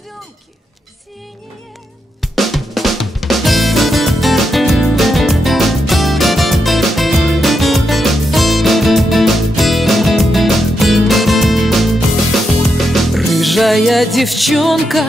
глазенки синие. Рыжая девчонка,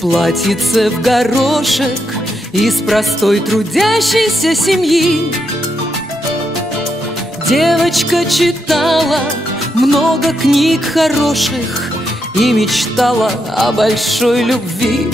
платьице в горошек Из простой трудящейся семьи Девочка читала много книг хороших И мечтала о большой любви.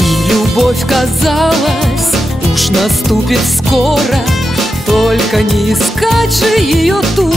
И любовь казалась, уж наступит скоро Только не искать же ее тут.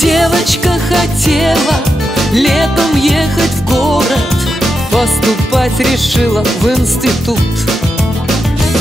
Девочка хотела летом ехать в город Поступать решила в институт.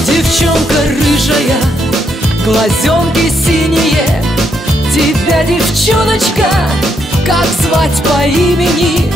Девчонка рыжая, глазенки синие Тебя, девчоночка, как звать по имени?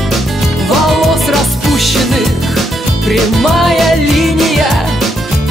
Волос распущенных, прямая линия.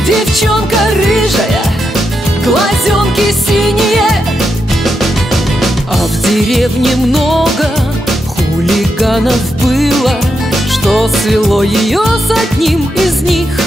Девчонка рыжая, глазенки синие. А в деревне много хулиганов было Что свело ее с одним из них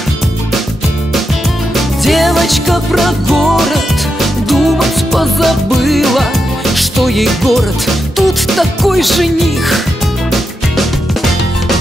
ей город, тут такой жених.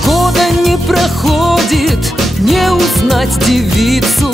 Года не проходит, не узнать девицу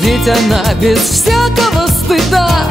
Ведь она без всякого стыда.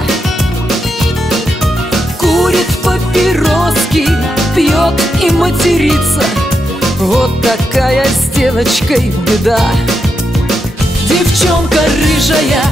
Курит папироски, пьет и матерится. Вот такая с девочкой беда. Девчонка рыжая,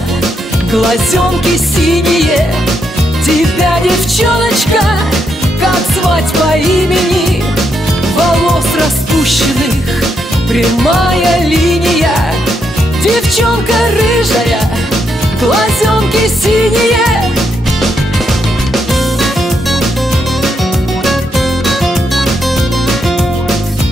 глазенки синие. Тебя, девчоночка, прямая линия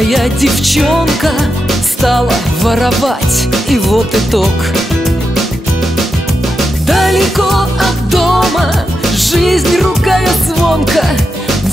рыжая девчонка Стала воровать, и вот итог. Далеко от дома, жизнь рукая звонка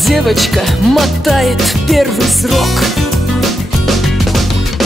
Девочка мотает первый срок.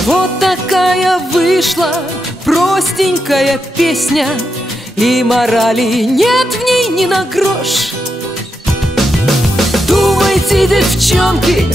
Вот такая вышла простенькая песня. И морали нет в ней ни на грош. Думайте, девчонки,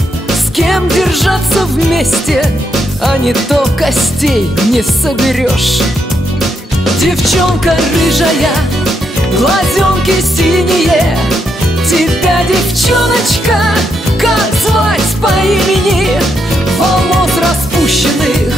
кем держаться вместе А не то костей не соберешь. Девчонка рыжая, глазенки синие Тебя, девчоночка, как звать по имени? Волос распущенных,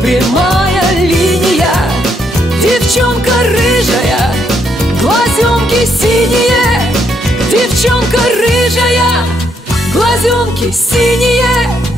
прямая линия. Девчонка рыжая, глазенки синие глазенки синие.